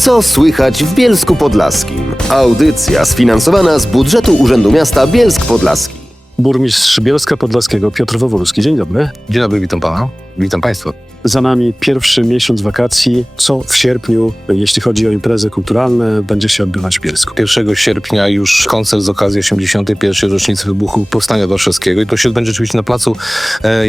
Co słychać w Bielsku Podlaskim? Audycja sfinansowana z budżetu Urzędu Miasta Bielsk Podlaski. Burmistrz Bielska Podlaskiego Piotr Wawórski. Dzień dobry. Dzień dobry, witam pana. Witam państwa. Za nami pierwszy miesiąc wakacji. Co w sierpniu, jeśli chodzi o imprezy kulturalne, będzie się odbywać w Bielsku? 1 sierpnia już koncert z okazji 81. rocznicy wybuchu Powstania Warszawskiego i to się odbędzie oczywiście na placu e,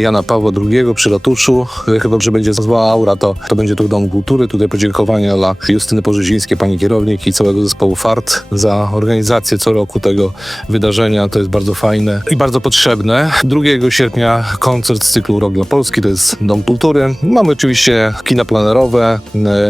Jana Pawła II przy ratuszu. E, Chyba, że będzie zła aura, to, to będzie tu w Domu Kultury. Tutaj podziękowania dla Justyny Pożyzińskiej, pani kierownik i całego zespołu FART za organizację co roku tego wydarzenia. To jest bardzo fajne i bardzo potrzebne. 2 sierpnia koncert z cyklu Rok dla Polski, to jest Dom Kultury. Mamy oczywiście kina planerowe,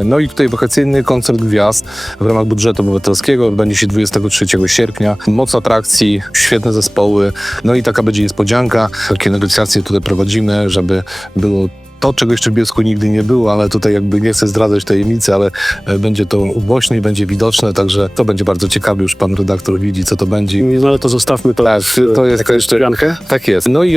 no i tutaj wakacyjny koncert gwiazd w ramach budżetu obywatelskiego. Odbędzie się 23 sierpnia. Moc atrakcji, świetne zespoły, no i taka będzie niespodzianka. Takie negocjacje tutaj prowadzimy, żeby było to, czego jeszcze w Bielsku nigdy nie było, ale tutaj jakby nie chcę zdradzać tajemnicy, ale e, będzie to głośne i będzie widoczne, także to będzie bardzo ciekawe. Już pan redaktor widzi, co to będzie. No ale to zostawmy to. Tak, to jest taką jeszcze- szczypiankę. Tak jest. No i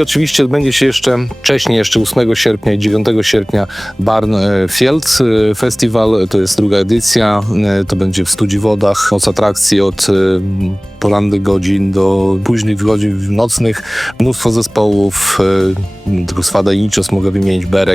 oczywiście odbędzie się jeszcze wcześniej, jeszcze 8 sierpnia i 9 sierpnia Barn e, Field e, Festival. To jest druga edycja. E, To będzie w Studzi Wodach. Moc atrakcji od e, porannych godzin do późnych godzin nocnych. Mnóstwo zespołów. e, Tylko Swada i Niczos mogę wymienić, Berek,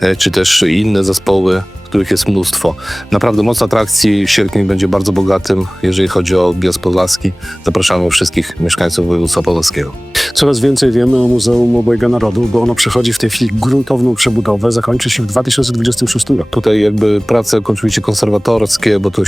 e, czy też inne zespoły których jest mnóstwo. Naprawdę moc atrakcji w sierpniu będzie bardzo bogatym, jeżeli chodzi o Bios Podlaski. Zapraszamy wszystkich mieszkańców województwa podlaskiego. Coraz więcej wiemy o Muzeum Obojga Narodu, bo ono przechodzi w tej chwili gruntowną przebudowę. Zakończy się w 2026 roku. Tutaj jakby prace oczywiście konserwatorskie, bo to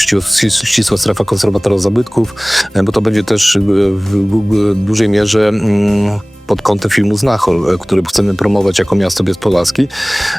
ścisła, strefa konserwatora zabytków, e, bo to będzie też w, w, w dużej mierze mm, pod kątem filmu Znachol, e, który chcemy promować jako miasto Bies Podlaski.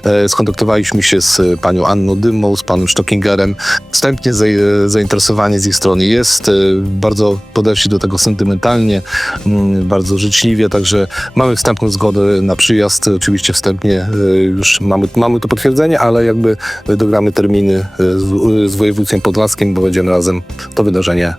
E, Skontaktowaliśmy się z e, panią Anną Dymą, z panem Stockingerem. Wstępnie za, zainteresowanie z ich strony jest. Bardzo podeszli do tego sentymentalnie, mm, bardzo życzliwie, także mamy wstępną zgodę na przyjazd. Oczywiście wstępnie już mamy, mamy to potwierdzenie, ale jakby dogramy terminy z, z województwem podlaskim, bo będziemy razem to wydarzenie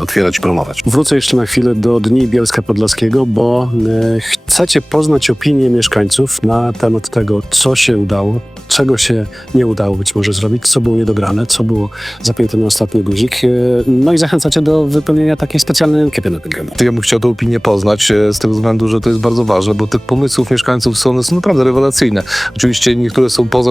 otwierać i promować. Wrócę jeszcze na chwilę do Dni Bielska Podlaskiego, bo e, chcecie poznać opinię mieszkańców na temat tego, co się udało, czego się nie udało być może zrobić, co było niedograne, co było zapięte na ostatni guzik. E, no i zachęcacie do wypełnienia takiej specjalnej ankiety na ten temat. Ja bym chciał tę opinię poznać e, z tego względu, że to jest bardzo ważne, bo tych pomysłów mieszkańców są, są naprawdę rewelacyjne. Oczywiście niektóre są poza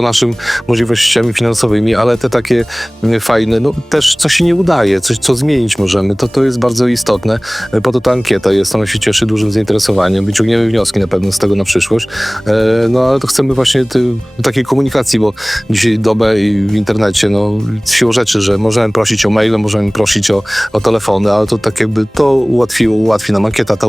naszymi możliwościami finansowymi, ale te takie mm, fajne, no też co się nie udaje, coś co zmienić możemy, to to jest bardzo istotne. E, Po to ta ankieta jest, ona się cieszy dużym zainteresowaniem, wyciągniemy wnioski na pewno z tego na przyszłość. E, No ale to chcemy właśnie ty, takiej komunikacji, bo dzisiaj dobę i w internecie, no siłą rzeczy, że możemy prosić o maile, możemy prosić o, o telefony, ale to tak jakby to ułatwiło, ułatwi nam ankieta, to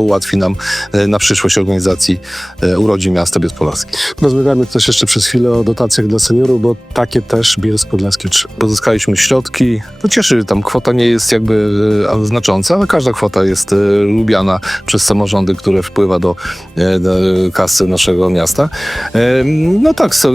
ułatwi nam e, na przyszłość organizacji e, urodzin miasta Bielsk-Podlaski. Rozmawiamy też jeszcze przez chwilę o dotacjach dla seniorów, bo takie też Bielsk Podlaski otrzyma. Pozyskaliśmy środki. To cieszy, że tam kwota nie jest jakby znacząca, ale każda kwota jest lubiana przez samorządy, które wpływa do kasy naszego miasta. E, No tak, e,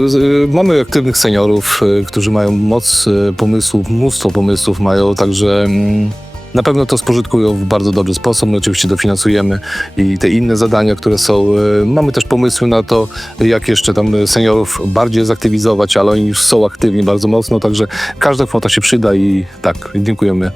mamy aktywnych seniorów, e, którzy mają moc e, pomysłów, mnóstwo pomysłów mają, także mm, na pewno to spożytkują w bardzo dobry sposób. My oczywiście dofinansujemy i te inne zadania, które są. e, Mamy też pomysły na to, jak jeszcze tam seniorów bardziej zaktywizować, ale oni już są aktywni bardzo mocno, także każda kwota się przyda i tak, dziękujemy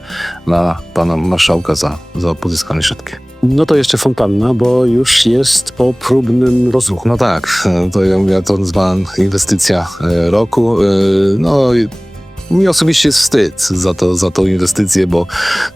na pana marszałka za, za pozyskane środki. No to jeszcze fontanna, bo już jest po próbnym rozruchu. No tak, to ja, ja to nazwałem inwestycja e, roku. E, No mi osobiście jest wstyd za, to, za tą inwestycję, bo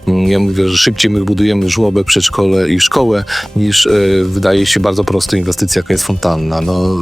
mm, ja mówię, że szybciej my budujemy żłobek, przedszkole i szkołę, niż e, wydaje się bardzo prosta inwestycja, jaka jest fontanna. No,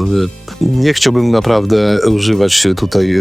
nie chciałbym naprawdę używać tutaj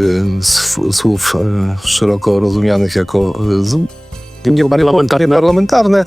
słów szeroko rozumianych jako z- Parlamentarne. parlamentarne.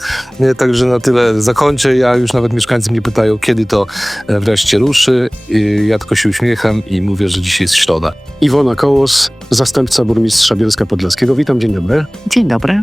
Także na tyle zakończę. Ja już nawet mieszkańcy mnie pytają, kiedy to e, wreszcie ruszy. I Ja tylko się uśmiecham i mówię, że dzisiaj jest środa. Iwona Kołos, zastępca burmistrza Bielska Podlaskiego. Witam, dzień dobry. Dzień dobry.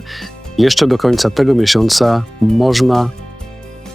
Jeszcze do końca tego miesiąca można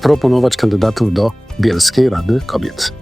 proponować kandydatów do Bielskiej Rady Kobiet.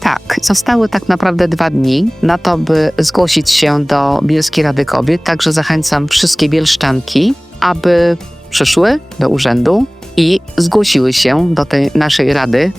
Tak, zostały tak naprawdę dwa dni na to, by zgłosić się do Bielskiej Rady Kobiet. Także zachęcam wszystkie bielszczanki, aby przyszły do urzędu i zgłosiły się do tej naszej rady,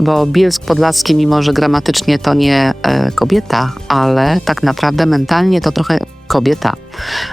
bo Bielsk Podlaski, mimo że gramatycznie to nie e, kobieta, ale tak naprawdę mentalnie to trochę kobieta,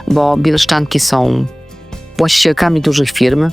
bo bielszczanki są właścicielkami dużych firm,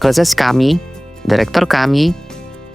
prezeskami, dyrektorkami.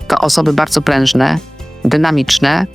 To osoby bardzo prężne, dynamiczne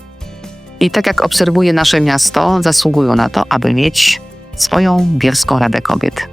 i tak jak obserwuję nasze miasto, zasługują na to, aby mieć swoją Bielską Radę Kobiet.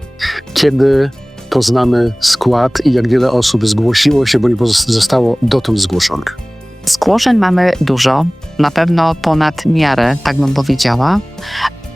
Kiedy poznamy skład i jak wiele osób zgłosiło się, bo nie pozos- zostało dotąd zgłoszonych? Zgłoszeń mamy dużo, na pewno ponad miarę, tak bym powiedziała,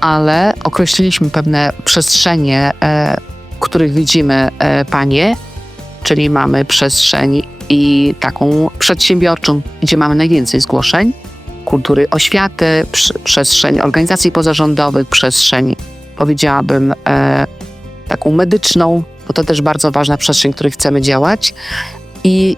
ale określiliśmy pewne przestrzenie, e, w których widzimy e, panie, czyli mamy przestrzeń i taką przedsiębiorczą, gdzie mamy najwięcej zgłoszeń, kultury oświaty, przy- przestrzeń organizacji pozarządowych, przestrzeń, powiedziałabym, e, taką medyczną, bo to też bardzo ważna przestrzeń, w której chcemy działać i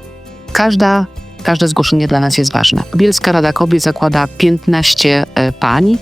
każda Każde zgłoszenie dla nas jest ważne. Bielska Rada Kobiet zakłada 15 e, pań,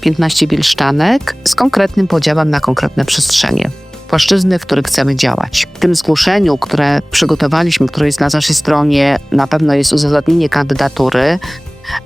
15 bielszczanek z konkretnym podziałem na konkretne przestrzenie. Płaszczyzny, w których chcemy działać. W tym zgłoszeniu, które przygotowaliśmy, które jest na naszej stronie, na pewno jest uzasadnienie kandydatury,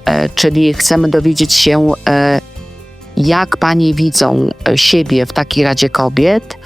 e, czyli chcemy dowiedzieć się, jak panie widzą e, siebie w takiej Radzie Kobiet.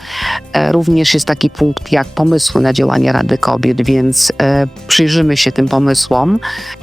E, Również jest taki punkt jak pomysły na działanie Rady Kobiet, więc e, przyjrzymy się tym pomysłom.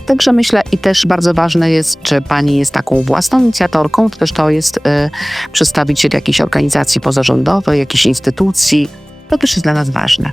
Także myślę i też bardzo ważne jest, czy pani jest taką własną inicjatorką, czy też to jest przedstawiciel jakiejś organizacji pozarządowej, jakiejś instytucji. To też jest dla nas ważne.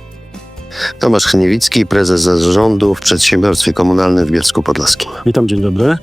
Tomasz Chniewicki, prezes zarządu w przedsiębiorstwie komunalnym w Bielsku Podlaskim. Witam, dzień dobry.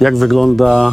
Jak wygląda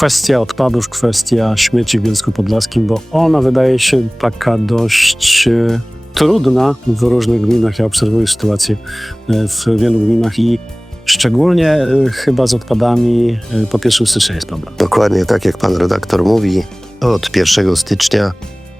kwestia odpadów, kwestia śmieci w Bielsku Podlaskim, bo ona wydaje się taka dość e, trudna w różnych gminach. Ja obserwuję sytuację e, w wielu gminach i szczególnie e, chyba z odpadami po 1 stycznia jest problem. Dokładnie tak jak pan redaktor mówi, od 1 stycznia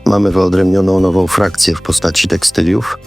mamy wyodrębnioną nową frakcję w postaci tekstyliów.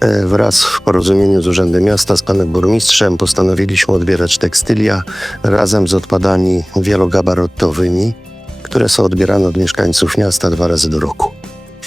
E, Wraz w porozumieniu z Urzędem Miasta, z panem burmistrzem postanowiliśmy odbierać tekstylia razem z odpadami wielogabarytowymi, które są odbierane od mieszkańców miasta dwa razy do roku.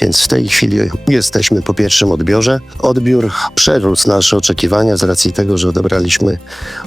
Więc w tej chwili jesteśmy po pierwszym odbiorze. Odbiór przerósł nasze oczekiwania z racji tego, że odebraliśmy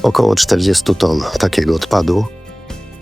około 40 ton takiego odpadu.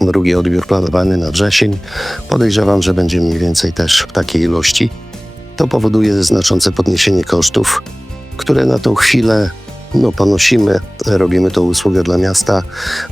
Drugi odbiór planowany na wrzesień. Podejrzewam, że będzie mniej więcej też w takiej ilości. To powoduje znaczące podniesienie kosztów, które na tą chwilę no, ponosimy. Robimy tą usługę dla miasta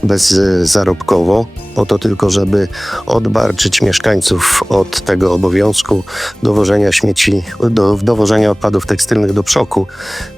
bezzarobkowo, po to tylko, żeby odbarczyć mieszkańców od tego obowiązku dowożenia śmieci, do, dowożenia odpadów tekstylnych do przoku,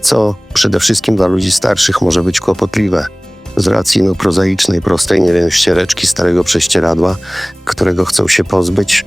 co przede wszystkim dla ludzi starszych może być kłopotliwe z racji no, prozaicznej, prostej, nie wiem, ściereczki starego prześcieradła, którego chcą się pozbyć.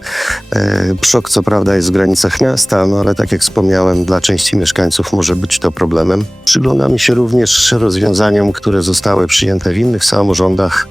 E, Przok co prawda jest w granicach miasta, no ale tak jak wspomniałem, dla części mieszkańców może być to problemem. Przyglądamy się również rozwiązaniom, które zostały przyjęte w innych samorządach,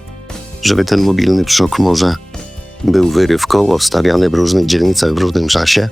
żeby ten mobilny przok może był wyrywkowo wstawiany w różnych dzielnicach w różnym czasie.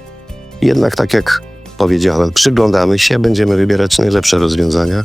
Jednak tak jak powiedziałem, przyglądamy się, będziemy wybierać najlepsze rozwiązania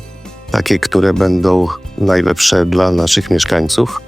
takie, które będą najlepsze dla naszych mieszkańców.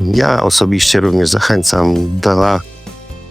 Ja osobiście również zachęcam dla,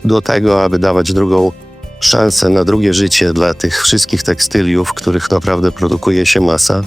do tego, aby dawać drugą szansę na drugie życie dla tych wszystkich tekstyliów, których naprawdę produkuje się masa.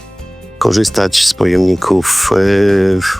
Korzystać z pojemników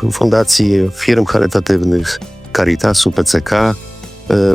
y, fundacji, firm charytatywnych, Caritasu, PCK.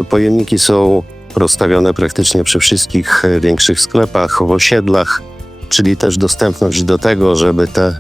Y, pojemniki są rozstawione praktycznie przy wszystkich y, większych sklepach, w osiedlach czyli też dostępność do tego, żeby te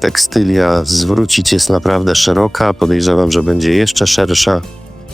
tekstylia zwrócić jest naprawdę szeroka. Podejrzewam, że będzie jeszcze szersza,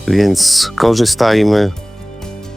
więc korzystajmy,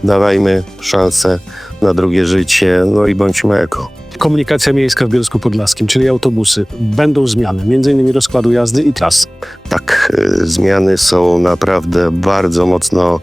dawajmy szansę na drugie życie, no i bądźmy eko. Komunikacja miejska w Bielsku Podlaskim, czyli autobusy. Będą zmiany, między innymi rozkładu jazdy i tras. Tak, y, zmiany są naprawdę bardzo mocno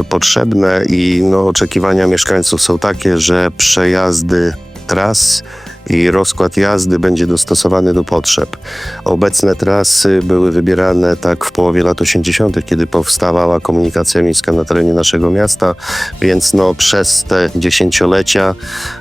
y, potrzebne i no, oczekiwania mieszkańców są takie, że przejazdy tras i rozkład jazdy będzie dostosowany do potrzeb. Obecne trasy były wybierane tak w połowie lat 80., kiedy powstawała komunikacja miejska na terenie naszego miasta, więc no, przez te dziesięciolecia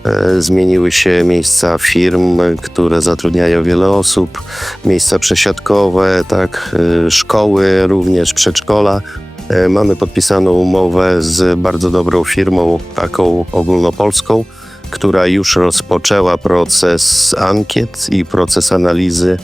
e, zmieniły się miejsca firm, które zatrudniają wiele osób, miejsca przesiadkowe, tak, e, szkoły, również przedszkola. E, Mamy podpisaną umowę z bardzo dobrą firmą, taką ogólnopolską, która już rozpoczęła proces ankiet i proces analizy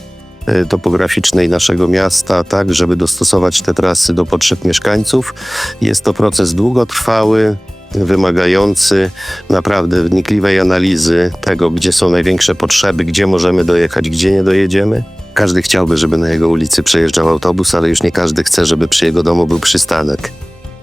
e, topograficznej naszego miasta, tak, żeby dostosować te trasy do potrzeb mieszkańców. Jest to proces długotrwały, wymagający naprawdę wnikliwej analizy tego, gdzie są największe potrzeby, gdzie możemy dojechać, gdzie nie dojedziemy. Każdy chciałby, żeby na jego ulicy przejeżdżał autobus, ale już nie każdy chce, żeby przy jego domu był przystanek.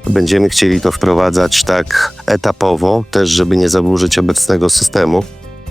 Będziemy chcieli to wprowadzać tak etapowo, też żeby nie zaburzyć obecnego systemu,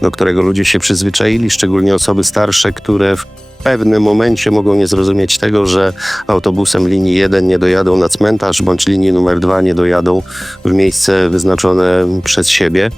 do którego ludzie się przyzwyczaili, szczególnie osoby starsze, które w pewnym momencie mogą nie zrozumieć tego, że autobusem linii 1 nie dojadą na cmentarz, bądź linii numer 2 nie dojadą w miejsce wyznaczone przez siebie.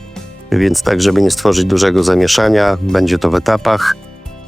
Więc tak, żeby nie stworzyć dużego zamieszania, będzie to w etapach.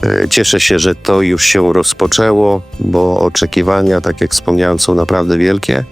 E, Cieszę się, że to już się rozpoczęło, bo oczekiwania, tak jak wspomniałem, są naprawdę wielkie.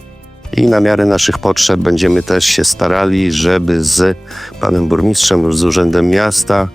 I na miarę naszych potrzeb będziemy też się starali, żeby z panem burmistrzem, z urzędem miasta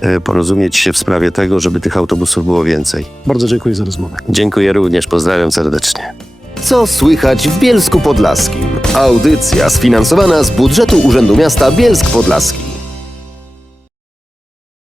e, porozumieć się w sprawie tego, żeby tych autobusów było więcej. Bardzo dziękuję za rozmowę. Dziękuję również, pozdrawiam serdecznie. Co słychać w Bielsku Podlaskim? Audycja sfinansowana z budżetu Urzędu Miasta Bielsk Podlaski.